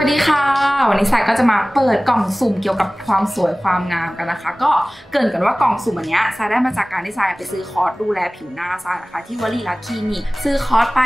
วัสดีค่ะ วันนี้สายก็จะมาเปิดกล่องสุ่มเกี่ยวกับความสวยความงามกันนะคะ ก็เกินกันว่ากล่องสุ่มอันเนี้ยสายได้มาจากการที่สายไปซื้อคอร์สดูแลผิวหน้าสายนะคะที่วลีรัตคลินิกซื้อคอร์สไป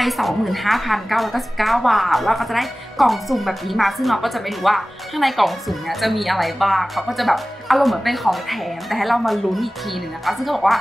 25,999 บาท แล้วก็จะได้กล่องสุ่มแบบนี้มา ซึ่งเราก็จะไม่รู้ว่าข้างในกล่องสุ่มเนี้ยจะมีอะไรบ้างเขาก็จะแบบอารมณ์เหมือนเป็นของแถม แต่ให้เรามาลุ้นอีกทีหนึ่งนะคะ ซึ่งก็บอกว่า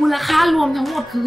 มูลค่ารวมทั้งหมดคือ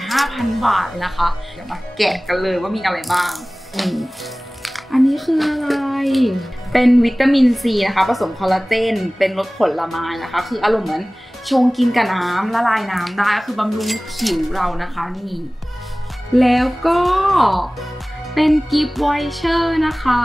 55,000 บาทเลยนะคะเดี๋ยวมาแกะกันเลยว่ามีอะไรบ้างอันนี้คือ เป็นวิตามินซีนะคะ ผสมคอลลาเจน เป็นรสผลไม้นะคะ คืออารมณ์เหมือนชงกินกับน้ำละลายน้ำได้ก็คือบำรุงผิวเรานะคะนี่แล้วก็เป็น gift voucher นะคะ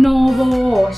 โนโว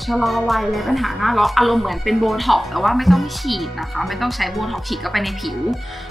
ชะลอวัยและปัญหาหน้าล็อกอารมณ์เหมือนเป็นโบท็อกแต่ว่าไม่ต้องฉีดนะคะ ไม่ต้องใช้โบท็อกฉีดเข้าไปในผิว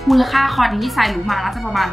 มูลค่าคอร์สนี้ที่ทรายรู้มาน่าจะประมาณ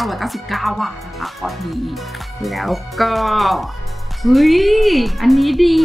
7,999 บาทนะคะคอร์สนี้ แล้วก็ เฮ้ย อันนี้ดี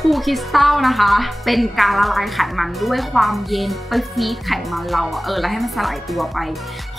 cool crystal นะคะ เป็นการละลายไขมันด้วยความเย็นไปฟีดไขมันเราอะเออ แล้วให้มันสลายตัวไป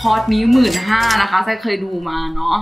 คอร์สนี้หมื่นห้านะคะใครเคยดูมาเนาะ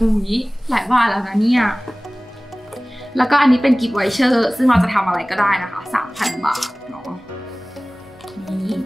อุ้ยหลายบาทแล้วนะเนี่ย แล้วก็อันนี้เป็น gift voucher ซึ่งเราจะทำอะไรก็ได้นะคะ 3,000 บาทเนาะนี่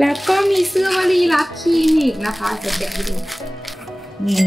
แล้วก็มีเสื้อวลีรักคลินิกนะคะจะแกะให้ดูนี่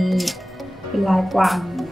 เป็นลายกวางนะคะ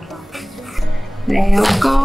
แล้วก็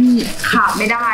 นี่ขาดไม่ได้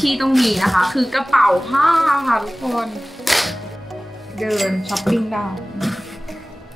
ที่ต้องมีนะคะ คือกระเป๋าผ้าค่ะทุกคน เดินช้อปปิ้งได้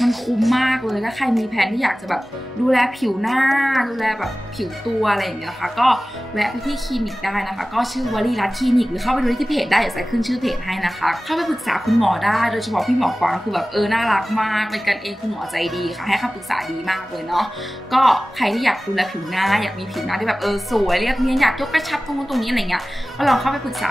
มันคุ้มมากเลยถ้าใครมีแผนที่อยากจะแบบดูแลผิวหน้า ดูแลแบบผิวตัวอะไรอย่างเงี้ยนะคะก็แวะไปที่คลินิกได้นะคะ ก็ชื่อวลีรัตคลินิกหรือเข้าไปดูที่เพจได้เดี๋ยวใส่ขึ้นชื่อเพจให้นะคะเข้าไปปรึกษาคุณหมอได้โดยเฉพาะพี่หมอกวางคือแบบเออน่ารักมากเป็นกันเองคุณหมอใจดีค่ะ ให้คำปรึกษาดีมากเลยเนาะก็ใครที่อยากดูแลผิวหน้า อยากมีผิวหน้าที่แบบเออสวยเรียบเนียนอยากยกกระชับตรงนู้นตรงนี้อะไรเงี้ยก็ลองเข้าไปปรึกษา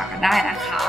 กันได้นะคะ